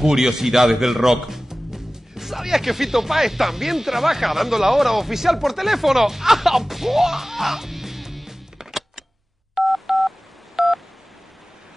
Curiosidades del rock. ¿Sabías que Fito Páez también trabaja dando la hora oficial por teléfono? ¡Ah!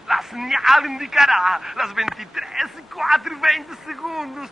La señal indicará las 23 y 4 y 20 segundos.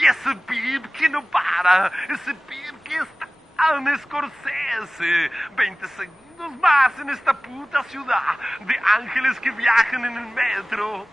Y ese pip que no para, ese pip que está en Scorsese. 20 segundos más en esta puta ciudad de ángeles que viajan en el metro.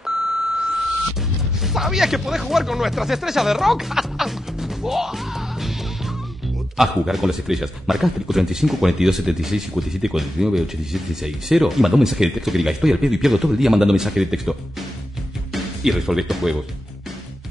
¿Sabías que podés jugar con nuestras estrellas de rock? A jugar con las estrellas. Marcá asterisco 35 42 76 57 49 87 60 y manda un mensaje de texto que diga estoy al pedo y pierdo todo el día mandando mensaje de texto. Y resuelve estos juegos.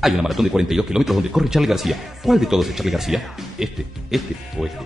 Hay una maratón de 42 kilómetros donde corre Charlie García. ¿Cuál de todos es Charlie García? ¿Este, este o este?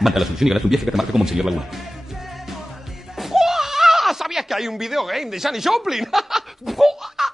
Manda la solución y ganas un viaje que te marca como el señor Laguna. ¡Puah! ¿Sabías que hay un video game de Janis Joplin?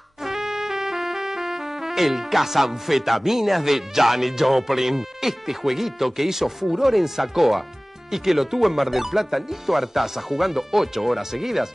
El cazanfetaminas de Janis Joplin. Este jueguito que hizo furor en Sacoa y que lo tuvo en Mar del Plata Nito Artaza jugando ocho horas seguidas,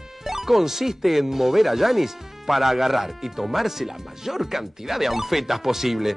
consiste en mover a Janis para agarrar y tomarse la mayor cantidad de anfetas posible.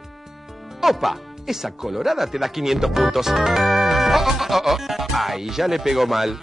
¡Opa! Esa colorada te da 500 puntos. Oh, oh, oh, oh. Ahí ya le pegó mal.